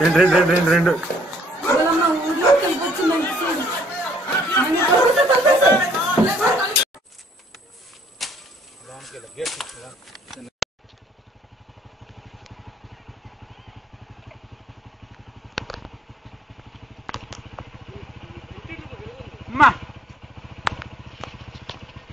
రెండు రెండు రెండు రెండు రెండు.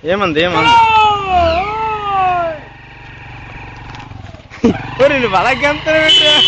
ఏమంది ఏమంది?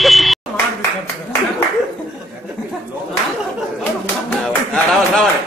నువ్వు రావాలి రావాలి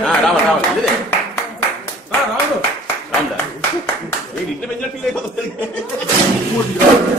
ఆ, రావాలి రావాలి ఇదే రాముడా వీడు ఇంటి పెంచిన ఫీల్ అయిపోతుంది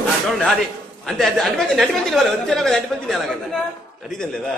ఆ, చూడండి అది అంతే అంతే అంటి పెంచింది అంటి పెంచింది వాళ్ళు వచ్చేలా కదా అంటి పెంచింది ఎలాగంట అడిగితే లేదా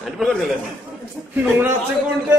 అంటి పెంచి కూడా తెలియదు నువ్వు నచ్చకుంటే